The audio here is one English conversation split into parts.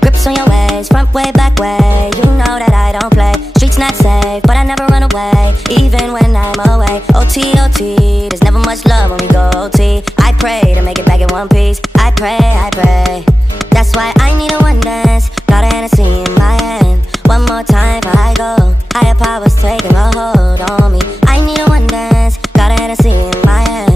Grips on your ways, front way, back way. You know that I don't play. Streets not safe, but I never run away, even when I'm away. OT, OT, there's never much love when we go OT. I pray to make it back in one piece. I pray, I pray. That's why I need a one dance. Got a Hennessy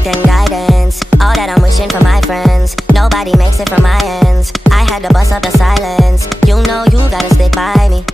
strength and guidance. All that I'm wishing for my friends. Nobody makes it from my ends I had to bust up the silence. You know you gotta stick by me.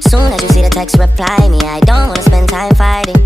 Soon as you see the text, reply me. I don't wanna spend time fighting.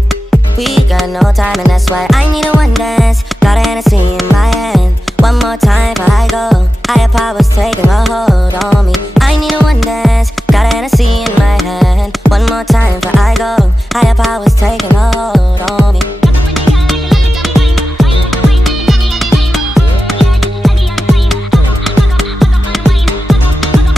We got no time and that's why I need a one dance Got a Hennessy in my hand. One more time before I go. Higher powers taking a hold on me. I need a one dance Got a Hennessy in my hand. One more time before I go. Higher powers taking a hold on me.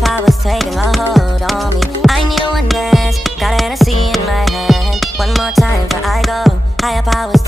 power's taking a hold on me. I need a one dance, got an Hennessy in my hand. One more time before I go, higher powers.